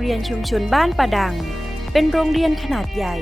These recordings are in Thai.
เรียนชุมชนบ้านประดัง เป็นโรงเรียนขนาดใหญ่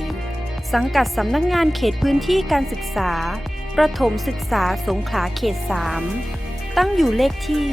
สังกัดสำนักงงานเขตพื้นที่การศึกษา ประถมศึกษาสงขลาเขต 3 ตั้งอยู่เลขที่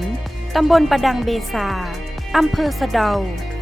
120 ตำบลประดังเบซา อำเภอสะเดา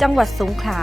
จังหวัดสงขลา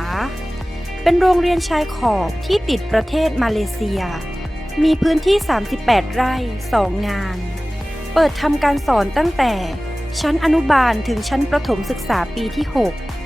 เป็นโรงเรียนชายขอบที่ติดประเทศมาเลเซีย มีพื้นที่ 38 ไร่ 2 งาน เปิดทำการสอนตั้งแต่ชั้นอนุบาลถึงชั้นประถมศึกษาปีที่ 6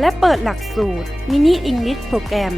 และเปิดหลักสูตรมินิอิงลิ h โปรแกรม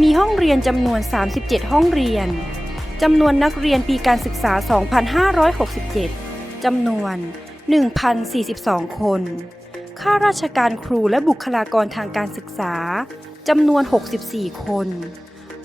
มีห้องเรียนจำนวน 37 ห้องเรียน จำนวนนักเรียนปีการศึกษา 2567 จำนวน 1,042 คน ข้าราชการครูและบุคลากรทางการศึกษา จำนวน 64 คน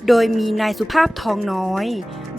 โดยมีนายสุภาพทองน้อย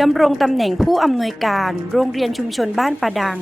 ดำรงตำแหน่งผู้อำนวยการโรงเรียนชุมชนบ้านประดัง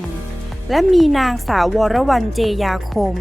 และมีนางสาววรวรรณเจยาคม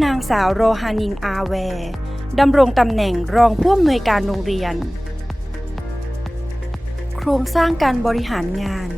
นางสาวโรฮานิงอาแวร์ดำรงตำแหน่งรองผู้อำนวยการโรงเรียน โครงสร้างการบริหารงาน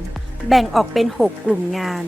แบ่งออกเป็น 6 กลุ่มงาน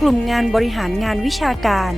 กลุ่มงานบริหารงานวิชาการ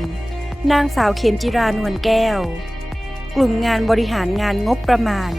นางสาวเข็มจิรานวลแก้ว กลุ่มงานบริหารงานงบประมาณ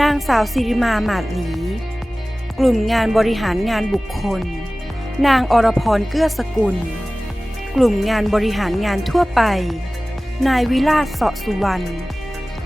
นางสาวสิริมาหมาดหลี กลุ่มงานบริหารงานบุคคล นางอรพรเกื้อสกุล กลุ่มงานบริหารงานทั่วไป นายวิลาศเสาะสุวรรณ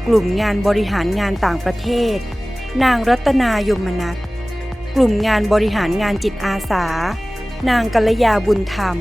กลุ่มงานบริหารงานต่างประเทศ นางรัตนายมนัทกลุ่มงานบริหารงานจิตอาสา นางกัลยาบุญธรรม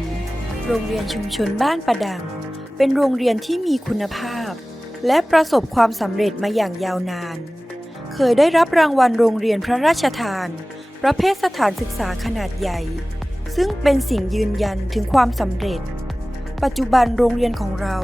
โรงเรียนชุมชนบ้านประดัง เป็นโรงเรียนที่มีคุณภาพ และประสบความสำเร็จมาอย่างยาวนาน เคยได้รับรางวัลโรงเรียนพระราชทาน ประเภทสถานศึกษาขนาดใหญ่ ซึ่งเป็นสิ่งยืนยันถึงความสำเร็จ ปัจจุบันโรงเรียนของเรา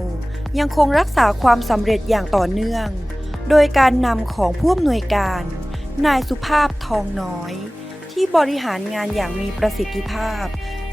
ยังคงรักษาความสำเร็จอย่างต่อเนื่อง โดยการนำของผู้อำนวยการ นายสุภาพทองน้อย ที่บริหารงานอย่างมีประสิทธิภาพ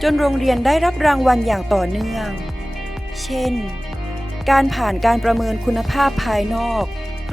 จนโรงเรียนได้รับรางวัลอย่างต่อเนื่อง เช่น การผ่านการประเมินคุณภาพภายนอก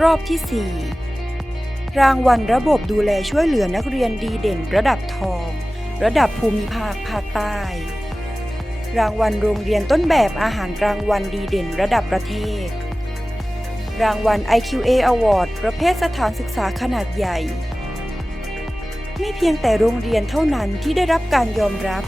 รอบที่ 4 รางวัลระบบดูแลช่วยเหลือนักเรียนดีเด่นระดับทอง ระดับภูมิภาคภาคใต้ รางวัลโรงเรียนต้นแบบอาหารกลางวันดีเด่นระดับประเทศ รางวัล IQA Award ประเภทสถานศึกษาขนาดใหญ่ ไม่เพียงแต่โรงเรียนเท่านั้นที่ได้รับการยอมรับ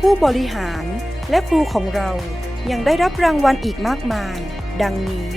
ผู้บริหารและครูของเรายังได้รับรางวัลอีกมากมาย ดังนี้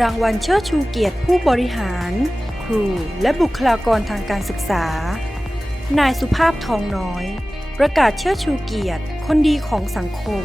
รางวัลเชิดชูเกียรติผู้บริหาร ครูและบุคลากรทางการศึกษา นายสุภาพทองน้อย ประกาศเชิดชูเกียรติ คนดีของสังคม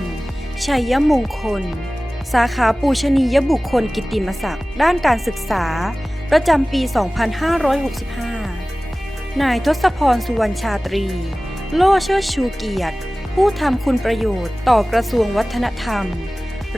ชัยมงคล สาขาปูชนียบุคคลกิตติมศักดิ์ด้านการศึกษา ประจำปี 2565 นายทศพรสุวรรณชาตรี โล่เชิดชูเกียรติ ผู้ทำคุณประโยชน์ต่อกระทรวงวัฒนธรรม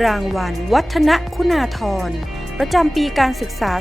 รางวัล วัฒนคุณาธรประจำปีการศึกษา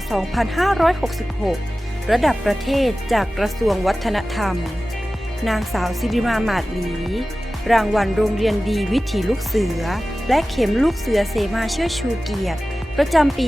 2566 ระดับประเทศจากกระทรวงวัฒนธรรม นางสาวสิริมาหมาดหลี รางวัลโรงเรียนดีวิถีลูกเสือ และเข็มลูกเสือเสมาเชิดชูเกียรติ ประจำปี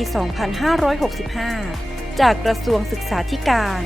2565 จากกระทรวงศึกษาธิการ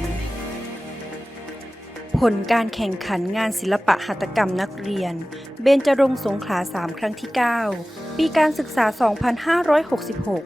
ผลการแข่งขันงานศิลปะหัตถกรรมนักเรียน เบญจรงสงขลา 3 ครั้งที่ 9 ปีการศึกษา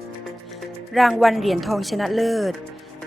2566 รางวัลเหรียญทองชนะเลิศ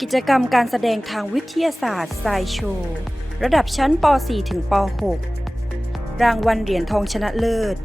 กิจกรรมการแสดงทางวิทยาศาสตร์ไซโชว์ระดับชั้นป .4 ถึงป .6 รางวัลเหรียญทองชนะเลิศ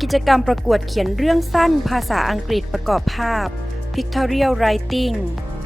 กิจกรรมประกวดเขียนเรื่องสั้นภาษาอังกฤษประกอบภาพ Pictorial Writing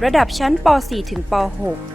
ระดับชั้นป .4 ถึงป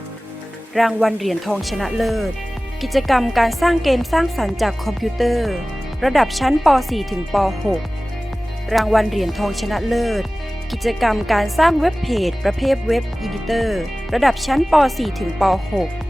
.6 รางวัลเหรียญทองชนะเลิศ กิจกรรมการสร้างเกมสร้างสรรค์จากคอมพิวเตอร์ ระดับชั้นป .4 ถึงป .6 รางวัลเหรียญทองชนะเลิศ กิจกรรมการสร้างเว็บเพจ ประเภทเว็บอีดิเตอร์ระดับชั้นป .4 ถึงป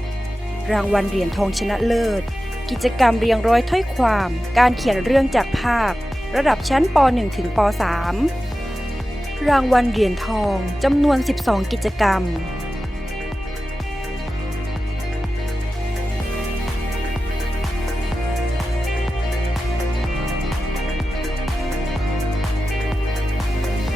.6 รางวัลเหรียญทองชนะเลิศ กิจกรรมเรียงร้อยถ้อยความ การเขียนเรื่องจากภาพ ระดับชั้นป .1 ถึงป .3 รางวัลเหรียญทองจำนวน 12 กิจกรรม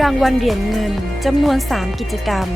รางวัลเหรียญเงินจำนวน 3 กิจกรรม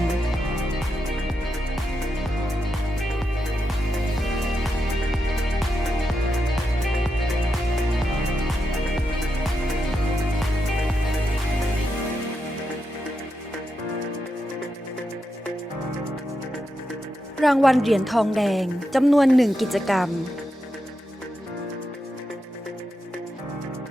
รางวัลเหรียญทองแดงจำนวน 1 กิจกรรม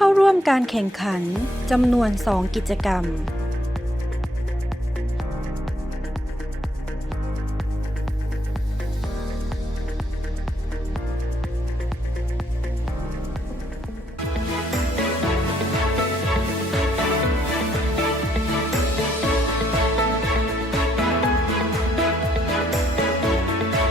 เข้าร่วมการแข่งขันจำนวน 2 กิจกรรม